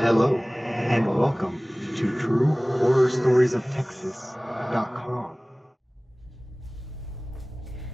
Hello, and welcome to True Horror Stories of Texas.com.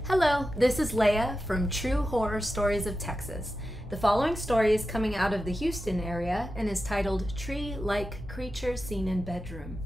Hello, this is Leia from True Horror Stories of Texas. The following story is coming out of the Houston area and is titled Tree Like Creature Seen in Bedroom.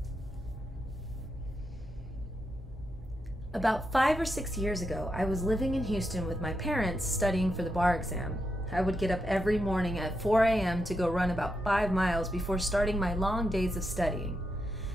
About five or six years ago, I was living in Houston with my parents studying for the bar exam. I would get up every morning at 4 a.m. to go run about five miles before starting my long days of studying.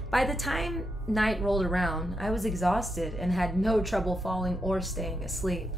By the time night rolled around, I was exhausted and had no trouble falling or staying asleep.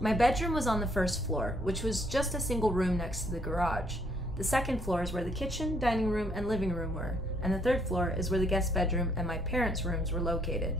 My bedroom was on the first floor, which was just a single room next to the garage. The second floor is where the kitchen, dining room, and living room were, and the third floor is where the guest bedroom and my parents' rooms were located.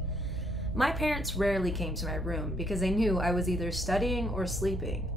My parents rarely came to my room because they knew I was either studying or sleeping.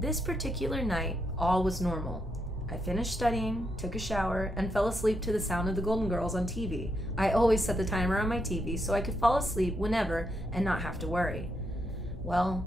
This particular night, all was normal. I finished studying, took a shower, and fell asleep to the sound of the Golden Girls on TV. I always set the timer on my TV so I could fall asleep whenever and not have to worry. Well,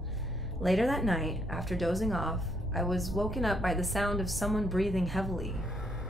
later that night, after dozing off, I was woken up by the sound of someone breathing heavily.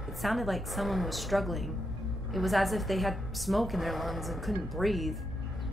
It sounded like someone was struggling. It was as if they had smoke in their lungs and couldn't breathe.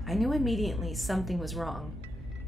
I knew immediately something was wrong.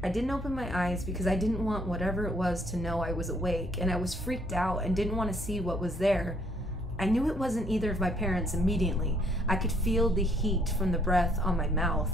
I didn't open my eyes because I didn't want whatever it was to know I was awake, and I was freaked out and didn't want to see what was there. I knew it wasn't either of my parents immediately. I could feel the heat from the breath on my mouth.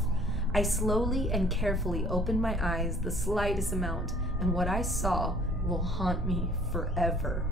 I slowly and carefully opened my eyes the slightest amount, and what I saw will haunt me forever.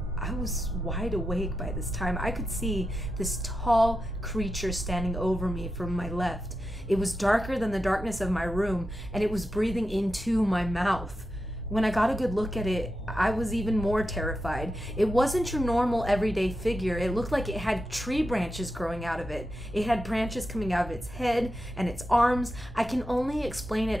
I was wide awake by this time. I could see this tall creature standing over me from my left. It was darker than the darkness of my room, and it was breathing into my mouth. When I got a good look at it, I was even more terrified. It wasn't your normal everyday figure. It looked like it had tree branches growing out of it. It had branches coming out of its head and its arms. I can only explain it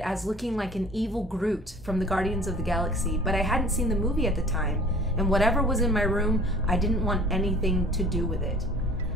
as looking like an evil Groot from the Guardians of the Galaxy, but I hadn't seen the movie at the time, and whatever was in my room, I didn't want anything to do with it.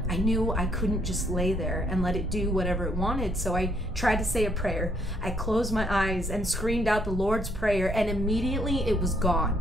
I knew I couldn't just lay there and let it do whatever it wanted, so I tried to say a prayer. I closed my eyes and screamed out the Lord's Prayer, and immediately it was gone.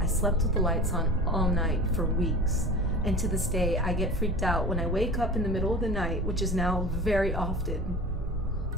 I slept with the lights on all night for weeks, and to this day, I get freaked out when I wake up in the middle of the night, which is now very often.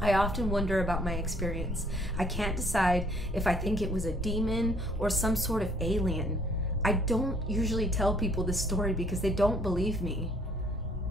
I often wonder about my experience. I can't decide if I think it was a demon or some sort of alien. I don't usually tell people this story because they don't believe me,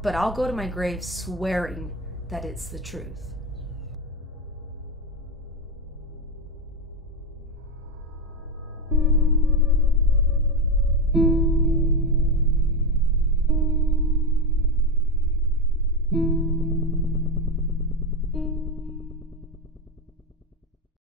but I'll go to my grave swearing that it's the truth.